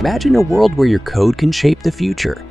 Imagine a world where your code can shape the future.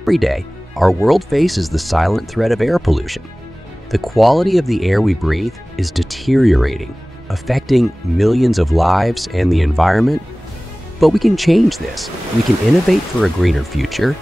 Every day, our world faces the silent threat of air pollution. The quality of the air we breathe is deteriorating, affecting millions of lives and the environment. But we can change this. We can innovate for a greener future,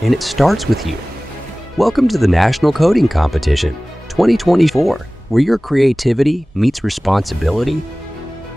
and it starts with you. Welcome to the National Coding Competition 2024, where your creativity meets responsibility.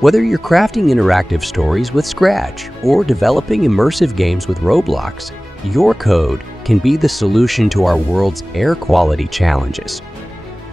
Whether you're crafting interactive stories with Scratch or developing immersive games with Roblox, your code can be the solution to our world's air quality challenges.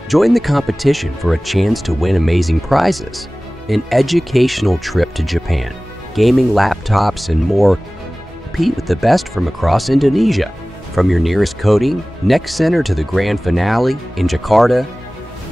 Join the competition for a chance to win amazing prizes, an educational trip to Japan, gaming laptops, and more. Compete with the best from across Indonesia, from your nearest Koding Next center to the grand finale in Jakarta.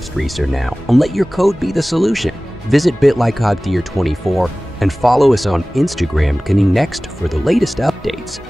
Streets are now, and let your code be the solution. Visit bit.ly/codetheair24 and follow us on Instagram Koding Next for the latest updates.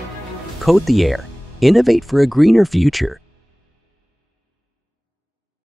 Code the Air. Innovate for a greener future.